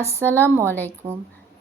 আসসালামু আলাইকুম।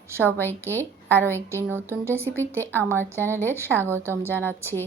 সবাইকে আরও একটি নতুন রেসিপিতে আমার চ্যানেলে স্বাগতম জানাচ্ছি।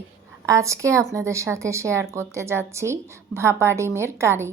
আজকে আপনাদের সাথে শেয়ার করতে যাচ্ছি ভাপা ডিমের কারি।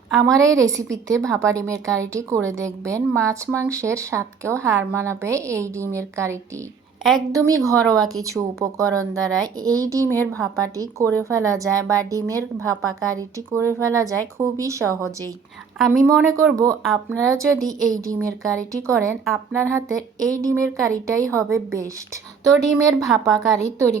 আমার এই রেসিপিতে ভাপা ডিমের কারিটি করে দেখবেন, মাছ মাংসের স্বাদকেও হার মানাবে এই ডিমের কারিটি। একদমই ঘরোয়া কিছু উপকরণ দ্বারা এই ডিমের ভাপাটি করে ফেলা যায় বা ডিমের ভাপা কারিটি করে ফেলা যায় খুবই সহজেই। আমি মনে করব আপনারা যদি এই ডিমের কারিটি করেন, আপনার হাতের এই ডিমের কারিটাই হবে বেস্ট তো ডিমের ভাপা কারি তৈরি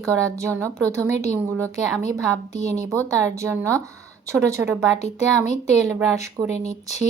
করার জন্য প্রথমে ডিমগুলোকে আমি ভাপ দিয়ে নিব। তার জন্য ছোট ছোট বাটিতে আমি তেল ব্রাশ করে নিচ্ছি।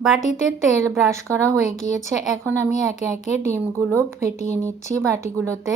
বাটিতে তেল ব্রাশ করা হয়ে গিয়েছে। এখন আমি একে একে ডিমগুলো ফেটিয়ে নিচ্ছি বাটিগুলোতে।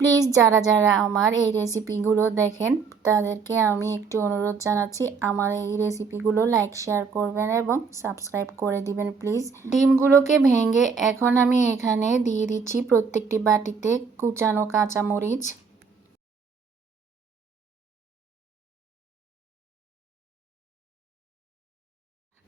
প্লিজ, যারা যারা আমার এই রেসিপিগুলো দেখেন, তাদেরকে আমি একটু অনুরোধ জানাচ্ছি, আমার এই রেসিপিগুলো লাইক, শেয়ার করবেন এবং সাবস্ক্রাইব করে দিবেন, প্লিজ। ডিমগুলোকে ভেঙে এখন আমি এখানে দিয়ে দিচ্ছি প্রত্যেকটি বাটিতে কুচানো কাঁচামরিচ।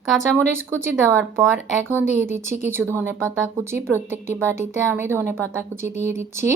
কাঁচামরিচ কুচি দেওয়ার পর এখন দিয়ে দিচ্ছি কিছু ধনে পাতা কুচি। প্রত্যেকটি বাটিতে আমি ধনে পাতা কুচি দিয়ে দিচ্ছি।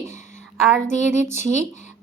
আর দিয়ে দিচ্ছি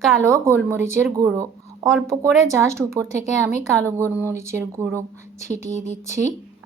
কালো গোলমরিচের গুঁড়ো। অল্প করে জাস্ট উপর থেকে আমি কালো গোলমরিচের গুঁড়ো ছিটিয়ে দিচ্ছি।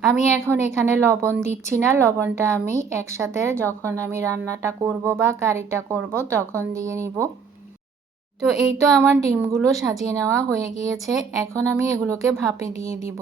আমি এখন এখানে লবণ দিচ্ছি না। লবণটা আমি একসাথে যখন আমি রান্নাটা করব বা কারিটা করব তখন দিয়ে নিব। তো এই তো আমার ডিমগুলো সাজিয়ে নেওয়া হয়ে গিয়েছে। এখন আমি এগুলোকে ভাপে দিয়ে দিব।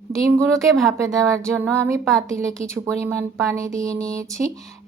ডিমগুলোকে ভাপে দেওয়ার জন্য আমি পাতিলে কিছু পরিমাণ পানি দিয়ে নিয়েছি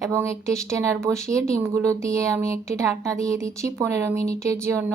এবং একটি স্টেনার বসিয়ে ডিমগুলো দিয়ে আমি একটি ঢাকনা দিয়ে দিচ্ছি পনেরো মিনিটের জন্য।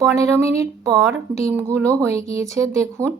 পনেরো মিনিট পর ডিমগুলো হয়ে গিয়েছে, দেখুন।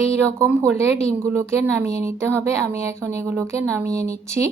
এই রকম হলে ডিমগুলোকে নামিয়ে নিতে হবে, আমি এখন এগুলোকে নামিয়ে নিচ্ছি।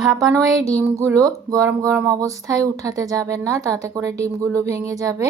ভাপানো এই ডিমগুলো গরম গরম অবস্থায় উঠাতে যাবেন না, তাতে করে ডিমগুলো ভেঙে যাবে।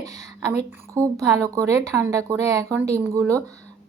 আমি খুব ভালো করে ঠান্ডা করে এখন ডিমগুলো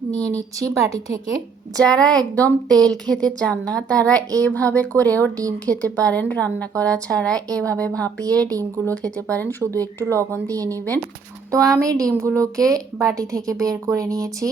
নিয়ে নিচ্ছি বাটি থেকে। যারা একদম তেল খেতে চান না, তারা এভাবে করেও ডিম খেতে পারেন। রান্না করা ছাড়া এভাবে ভাপিয়ে ডিমগুলো খেতে পারেন। শুধু একটু লবণ দিয়ে নেবেন। তো আমি ডিমগুলোকে বাটি থেকে বের করে নিয়েছি।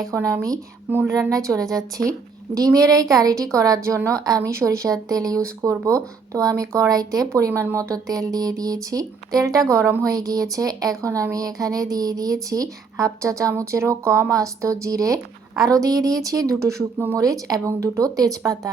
এখন আমি মূল রান্নায় চলে যাচ্ছি। ডিমের এই কারিটি করার জন্য আমি সরিষার তেল ইউজ করব। তো আমি কড়াইতে পরিমাণ মতো তেল দিয়ে দিয়েছি। তেলটা গরম হয়ে গিয়েছে। এখন আমি এখানে দিয়ে দিয়েছি হাফ চা চামচেরও কম আস্ত জিরে। আরও দিয়ে দিয়েছি দুটো শুকনো মরিচ এবং দুটো তেজপাতা।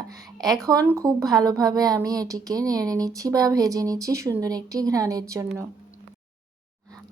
এখন খুব ভালোভাবে আমি এটিকে নেড়ে নিচ্ছি বা ভেজে নিচ্ছি সুন্দর একটি ঘ্রাণের জন্য।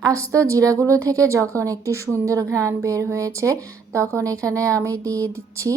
আস্ত জিরাগুলো থেকে যখন একটি সুন্দর ঘ্রাণ বের হয়েছে, তখন এখানে আমি দিয়ে দিচ্ছি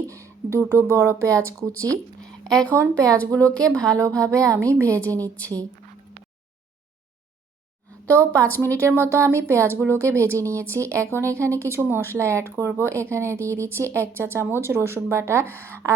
দুটো বড় পেঁয়াজ কুচি। এখন পেঁয়াজগুলোকে ভালোভাবে আমি ভেজে নিচ্ছি। তো পাঁচ মিনিটের মতো আমি পেঁয়াজগুলোকে ভেজে নিয়েছি। এখন এখানে কিছু মশলা অ্যাড করব। এখানে দিয়ে দিচ্ছি এক চা চামচ রসুন বাটা,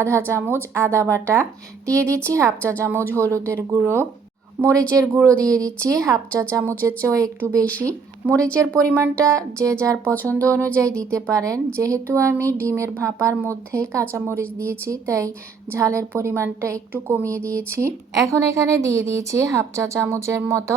আধা চামচ আদা বাটা, দিয়ে দিচ্ছি হাফ চা চামচ হলুদের গুঁড়ো, মরিচের গুঁড়ো দিয়ে দিচ্ছি হাফ চা চামচের চেয়েও একটু বেশি। মরিচের পরিমাণটা যে যার পছন্দ অনুযায়ী দিতে পারেন। যেহেতু আমি ডিমের ভাপার মধ্যে কাঁচা মরিচ দিয়েছি, তাই ঝালের পরিমাণটা একটু কমিয়ে দিয়েছি। এখন এখানে দিয়ে দিয়েছি হাফ চা চামচের মতো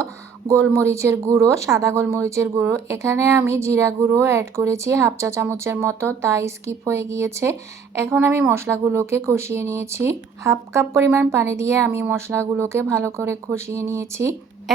গোলমরিচের গুঁড়ো, সাদা গোলমরিচের গুঁড়ো। এখানে আমি জিরা গুঁড়ো অ্যাড করেছি, হাফ চা চামচের মতো তাই স্কিপ হয়ে গিয়েছে। এখন আমি মশলাগুলোকে কষিয়ে নিয়েছি। হাফ কাপ পরিমাণ পানি দিয়ে আমি মশলাগুলোকে ভালো করে কষিয়ে নিয়েছি।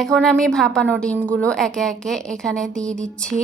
এখন আমি ভাপানো ডিমগুলো একে একে এখানে দিয়ে দিচ্ছি।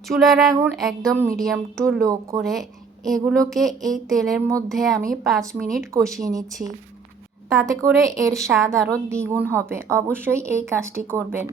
চুলার আগুন একদম মিডিয়াম টু লো করে এগুলোকে এই তেলের মধ্যে আমি পাঁচ মিনিট কষিয়ে নিচ্ছি। তাতে করে এর স্বাদ আরও দ্বিগুণ হবে। অবশ্যই এই কাজটি করবেন।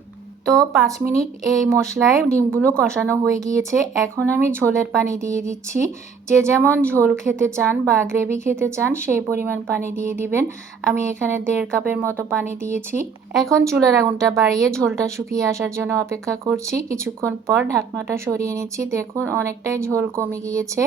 তো পাঁচ মিনিট এই মশলায় ডিমগুলো কষানো হয়ে গিয়েছে। এখন আমি ঝোলের পানি দিয়ে দিচ্ছি। যে যেমন ঝোল খেতে চান বা গ্রেভি খেতে চান, সেই পরিমাণ পানি দিয়ে দিবেন। আমি এখানে দেড় কাপের মতো পানি দিয়েছি। এখন চুলার আগুনটা বাড়িয়ে ঝোলটা শুকিয়ে আসার জন্য অপেক্ষা করছি। কিছুক্ষণ পর ঢাকনাটা সরিয়ে নিচ্ছি। দেখুন, অনেকটাই ঝোল কমে গিয়েছে।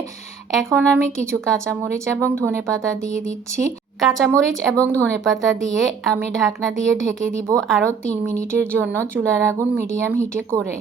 এখন আমি কিছু কাঁচামরিচ এবং ধনে পাতা দিয়ে দিচ্ছি। কাঁচামরিচ এবং ধনেপাতা দিয়ে আমি ঢাকনা দিয়ে ঢেকে দিব আরও তিন মিনিটের জন্য চুলার আগুন মিডিয়াম হিটে করে।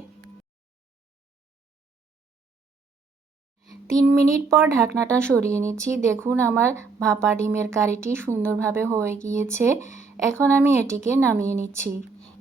তিন মিনিট পর ঢাকনাটা সরিয়ে নিচ্ছি। দেখুন আমার ভাপা ডিমের কারিটি সুন্দরভাবে হয়ে গিয়েছে। এখন আমি এটিকে নামিয়ে নিচ্ছি।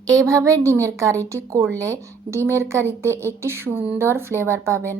এইভাবে ডিমের কারিটি করলে ডিমের কারিতে একটি সুন্দর ফ্লেভার পাবেন।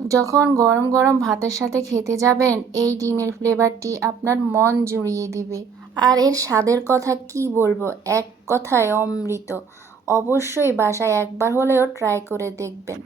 যখন গরম গরম ভাতের সাথে খেতে যাবেন, এই ডিমের ফ্লেভারটি আপনার মন জুড়িয়ে দিবে। আর এর স্বাদের কথা কি বলব? এক কথায় অমৃত। অবশ্যই বাসায় একবার হলেও ট্রাই করে দেখবেন।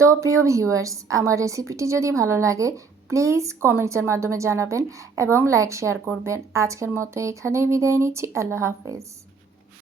তো প্রিয় ভিউয়ার্স আমার রেসিপিটি যদি ভালো লাগে প্লিজ কমেন্টসের মাধ্যমে জানাবেন এবং লাইক শেয়ার করবেন। আজকের মতো এখানেই বিদায় নিচ্ছি। আল্লাহ হাফেজ।